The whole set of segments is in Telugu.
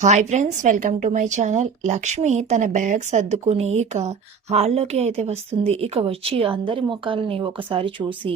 Hi friends welcome to my channel. Lakshmi తన బ్యాగ్ సర్దుకుని ఇక హాల్లోకి అయితే వస్తుంది. ఇక వచ్చి అందరి ముఖాలని ఒకసారి చూసి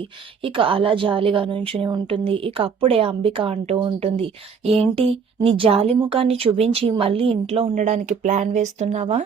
ఇక అలా జాలిగా నుంచుని ఉంటుంది. ఇక అప్పుడే అంబిక అంటూ ఉంటుంది ఏంటి నీ జాలి ముఖాన్ని చూపించి మళ్ళీ ఇంట్లో ఉండడానికి ప్లాన్ వేస్తున్నావా?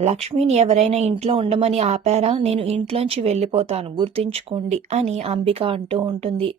లక్ష్మిని ఎవరైనా ఇంట్లో ఉండమని ఆపారా? నేను ఇంట్లోంచి వెళ్ళిపోతాను గుర్తుంచుకోండి అని అంబిక అంటూ ఉంటుంది.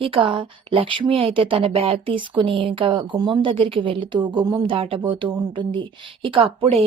ఇక లక్ష్మి అయితే తన బ్యాగ్ తీసుకుని ఇంకా గుమ్మం దగ్గరికి వెళుతూ గుమ్మం దాటబోతూ ఉంటుంది. ఇక అప్పుడే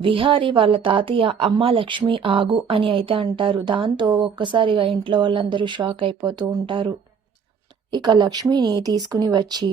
విహారి వాళ్ళ తాతయ్య అమ్మ లక్ష్మి ఆగు అని అయితే అంటారు. దాంతో ఒక్కసారిగా ఇంట్లో వాళ్ళందరూ షాక్ అయిపోతూ ఉంటారు. ఇక లక్ష్మిని తీసుకుని వచ్చి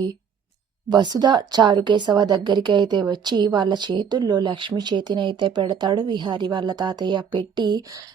వసుధ చారుకేశవ దగ్గరికి అయితే వచ్చి వాళ్ళ చేతుల్లో లక్ష్మి చేతిని అయితే పెడతాడు. విహారి వాళ్ళ తాతయ్య పెట్టి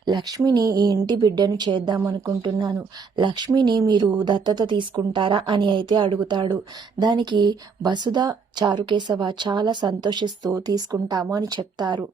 లక్ష్మిని ఈ ఇంటి బిడ్డను చేద్దామనుకుంటున్నాను లక్ష్మిని మీరు దత్తత తీసుకుంటారా అని అయితే అడుగుతాడు. దానికి వసుధ చారుకేశవ చాలా సంతోషిస్తూ తీసుకుంటాము అని చెప్తారు.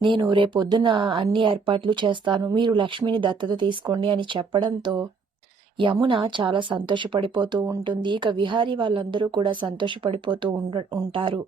నేను రేపొద్దున అన్ని ఏర్పాట్లు చేస్తాను. మీరు లక్ష్మిని దత్తత తీసుకోండి అని చెప్పడంతో యమున చాలా సంతోషపడిపోతూ ఉంటుంది. ఇక విహారీ వాళ్ళందరూ కూడా సంతోషపడిపోతూ ఉండ ఉంటారు.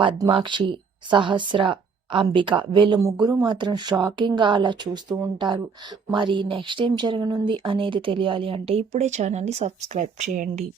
పద్మాక్షి సహస్ర అంబిక వీళ్ళు ముగ్గురు మాత్రం షాకింగ్గా అలా చూస్తూ ఉంటారు. మరి నెక్స్ట్ ఏం జరగనుంది అనేది తెలియాలి అంటే ఇప్పుడే ఛానల్ని సబ్స్క్రైబ్ చేయండి.